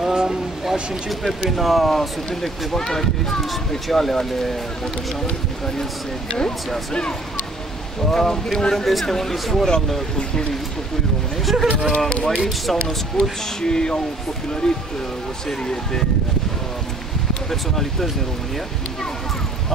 Um, aș începe prin a surprinde câteva caracteristici speciale ale Botoșanului, prin care el se diferențiază. Uh, în primul rând este un izvor al culturii, culturii românești. Uh, aici s-au născut și au copilărit uh, o serie de um, personalități din România.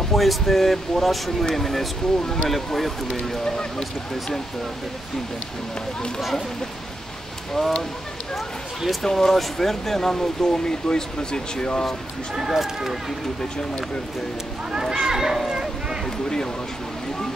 Apoi este orașul lui Eminescu, numele poetului este prezent pe tinde prin Botoșan. Este un oraș verde. În anul 2012 a câștigat titlul de cel mai verde oraș la categoria orașului medii.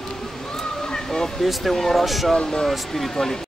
Este un oraș al spiritualității.